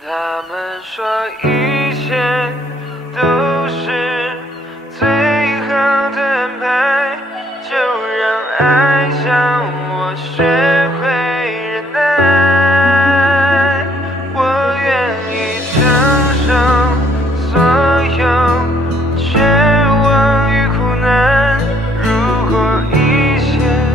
他们说一切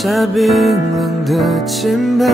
下冰冷的肩膀，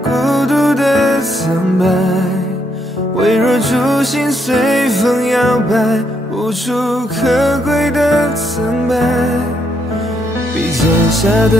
孤独的苍白，微弱烛心随风摇摆，无处可归的苍白。笔尖下的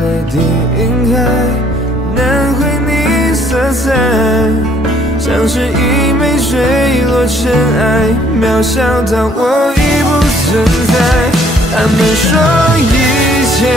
泪滴晕开，难绘你色彩，像是一枚坠落尘埃，渺小到我已不存在。他们说一切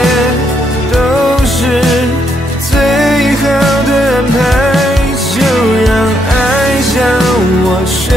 学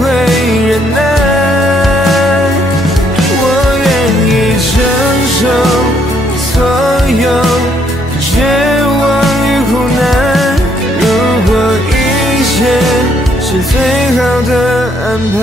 会忍耐。我愿意承受所有绝望与苦难，如果一切是最好的安排。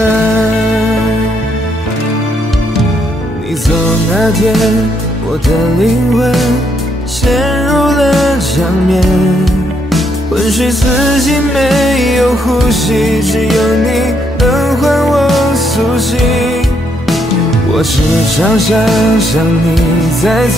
你走那天，我的灵魂陷入了江面，昏睡四季没呼吸，只有你能唤我苏醒。我时常想象你再次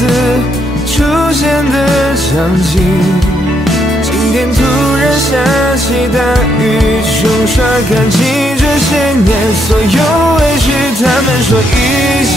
出现的场景，今天突然下起大雨，冲刷干净这些年所有委屈。他们说一切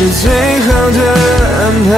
是最好的安排。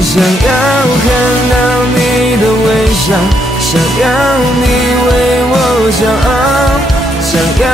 想要看到你的微笑，想要你为我骄傲，想要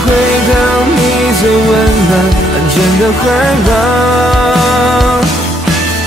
回到你最温暖、安全的怀抱。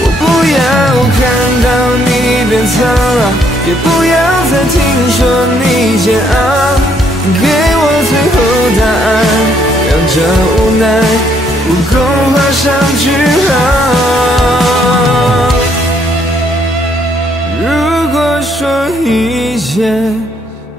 我不要看到你变苍老，也不要再听说你煎熬，让这无奈不够画上句号。如果说一切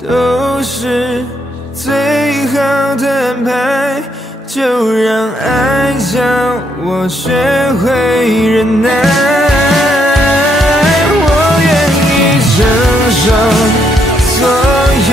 都是最好的安排，就让爱教我学会忍耐。我愿意承受所有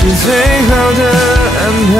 是最好的安排。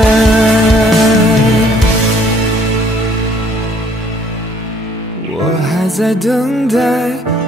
我还在等待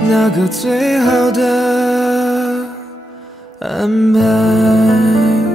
那个最好的安排。